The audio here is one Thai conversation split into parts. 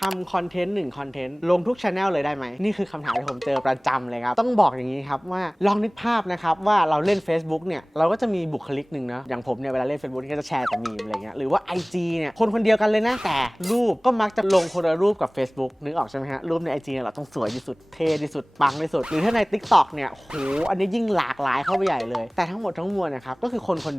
ทำคอนเทนต์หนึ่งคอนเทนต์ลงทุกช anel เลยได้ไหม นี่คือคำถามที่ผมเจอประจำเลยครับ ต้องบอกอย่างนี้ครับว่าลองนึกภาพนะครับ ว่าเราเล่น Facebook เนี่ย เราก็จะมีบุคลิกหนึ่งนะ อย่างผมเนี่ย เวลาเล่น Facebook นี่ก็จะแชร์แต่มีมอะไรเงี้ยหรือว่า IG เนี่ย คนคนเดียวกันเลยนะ แต่รูปก็มักจะลงคนละรูปกับ Facebook นึกออกใช่ไหมฮะรูปใน IG เนี่ยเราต้องสวยที่สุดเท่ที่สุดปังที่สุด หรือถ้าใน TikTok เนี่ยโหอันนี้ยิ่งหลากหลายเข้าไปใหญ่เลย แต่ทั้งหมดทั้งมวลนะครับก็คือคนคน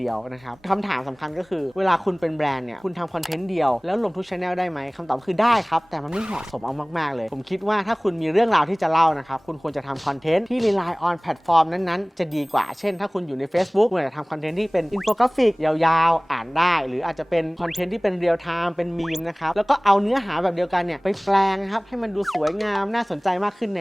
เดียวนะครับคำถามสำคัญก็คือ เวลาคุณเป็นแบรนด์เนี่ยคุณทำคอนเทนต์เดียวแล้วลงทุกช anel ได้ไหมคำตอบคือได้ครับแต่มันไม่เหมาะสมเอามากๆเลย ผมคิดว่าถ้าคุณมีเรื่องราวที่จะเล่านะครับ คุณควรจะทำคอนเทนต์ที่ rely on แพลตฟอร์มนั้นๆ จะดีกว่า เช่น ถ้าคุณอยู่ใน Facebook คุณอาจจะทำคอนเทนต์ที่เป็นอินโฟกราฟิกยาวๆ อ่านได้ หรืออาจจะเป็นคอนเทนต์ที่เป็นเรียลไทม์เป็นมีมนะครับ แล้วก็เอาเนื้อหาแบบเดียวกันเนี่ยไปแปลงครับให้มันดูสวยงามน่าสนใจมากขึ้นใน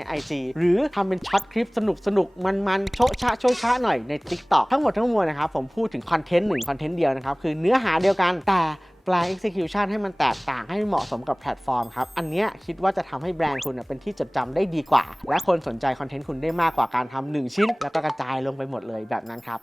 IG หรือทำเป็นช็อตคลิปสนุกสนุกๆมันๆโชะชะโชะชะหน่อยใน TikTok ทั้งหมดทั้งมวลนะครับผมพูดถึงคอนเทนต์หนึ่งคอนเทนต์เดียวนะครับคือเนื้อหาเดียวกันแต่ แปลง execution ให้มันแตกต่างให้เหมาะสมกับแพลตฟอร์มครับ อันนี้คิดว่าจะทำให้แบรนด์คุณเป็นที่จดจำได้ดีกว่า และคนสนใจคอนเทนต์คุณได้มากกว่าการทำหนึ่งชิ้น แล้วก็กระจายลงไปหมดเลยแบบนั้นครับ